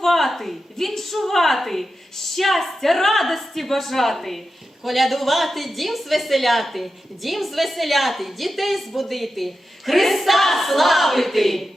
колядувати, віншувати, щастя, радості бажати. Колядувати, дім звеселяти, дім звеселяти, дітей збудити, Христа славити!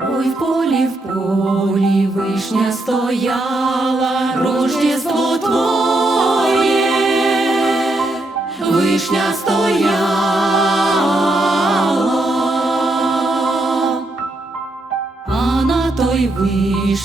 Ой, в полі, в полі вишня стояла, Рождество твоє, вишня стояла,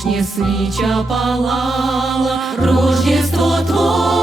вишні свіча палала, Рождество твоє,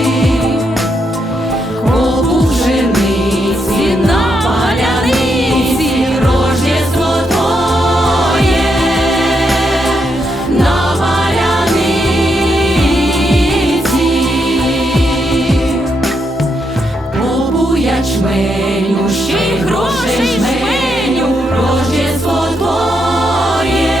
Ячменю, ще й грошей жменю, Рождество твоє,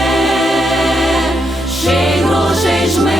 ще й грошей жменю.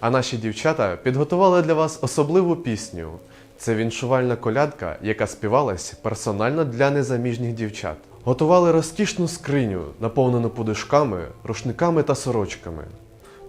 А наші дівчата підготували для вас особливу пісню. Це віншувальна колядка, яка співалась персонально для незаміжніх дівчат. Готували розкішну скриню, наповнену подушками, рушниками та сорочками.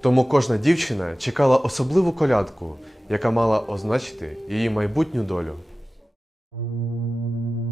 Тому кожна дівчина чекала особливу колядку, яка мала означити її майбутню долю.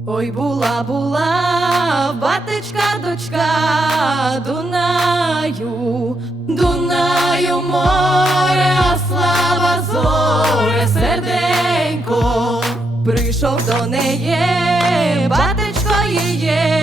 Ой, була, була, батечка, дочка, Дунаю, Дунаю, море, слава зоре, серденько, прийшов до неї, батечко її,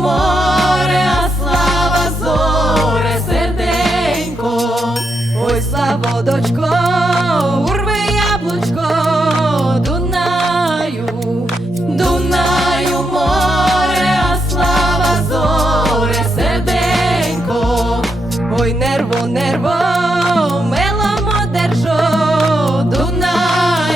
море, а слава зоре, серденько, ой, слава, дочко,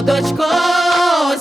дочко,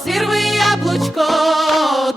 сірви яблучко,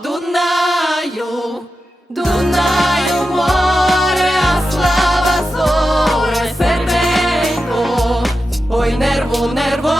Дунаю, Дунаю море, а слава зоре, серденько, ой, нерву, нерво,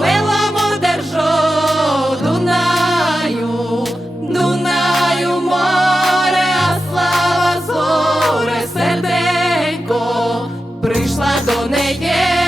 милому держо, Дунаю, Дунаю море, слава зоре, серденько, прийшла до неї.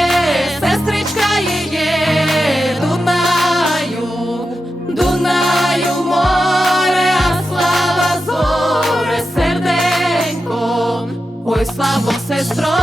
Ой, слабо, сестро,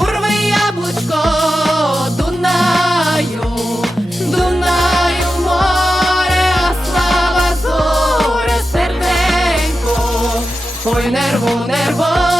урви яблучко, Дунаю, Дунаю море, а слава зоре, серденько, ой, нерво, нерво.